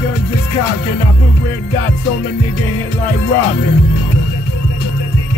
guns is cocking. I put red dots on the nigga head like Robin.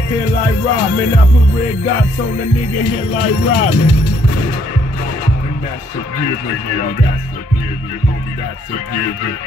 Head like Robin. I put red dots on the nigga head like Robin. That's a given, homie. That's a given, homie. That's a given.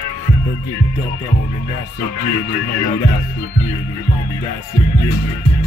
Don't get dumped on, and that's a given, homie. That's a given, homie. That's a given.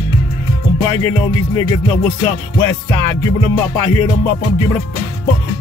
I'm banging on these niggas, know what's up. West side, giving them up, I hear them up, I'm giving them fuck.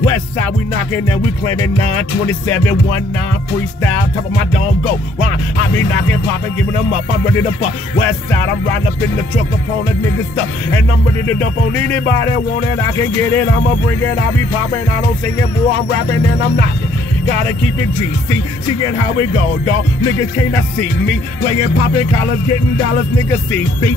West side, we knocking and we claiming 927, 19 freestyle. Top of my dome, go. Why? I be knocking, popping, giving them up, I'm ready to fuck. West side, I'm riding up in the truck upon that nigga stuff. And I'm ready to dump on anybody want it, I can get it, I'ma bring it, I be popping, I don't sing it, boy, I'm rapping and I'm knocking. Gotta keep it GC, seeing how it go, dog. Niggas cannot see me. Playing popping collars, getting dollars, nigga CB.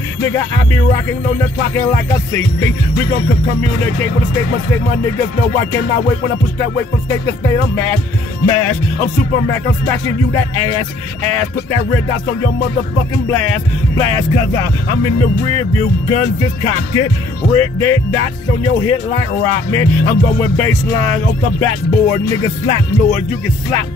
Nigga, I be rocking on the clocking like a CB. We gon' communicate with a state mistake. My niggas know I cannot wait when I push that weight from state to state. I'm mad, mash. I'm Supamac, I'm smashing you that ass. Ass, put that red dots on your motherfucking blast. Blast, cause I, I'm in the rear view. Guns is cocked. Red dead dots on your head like rock, man. I'm going baseline off the backboard, nigga slap lord. You can slap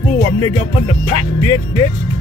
four, nigga, from the pack, bitch, bitch.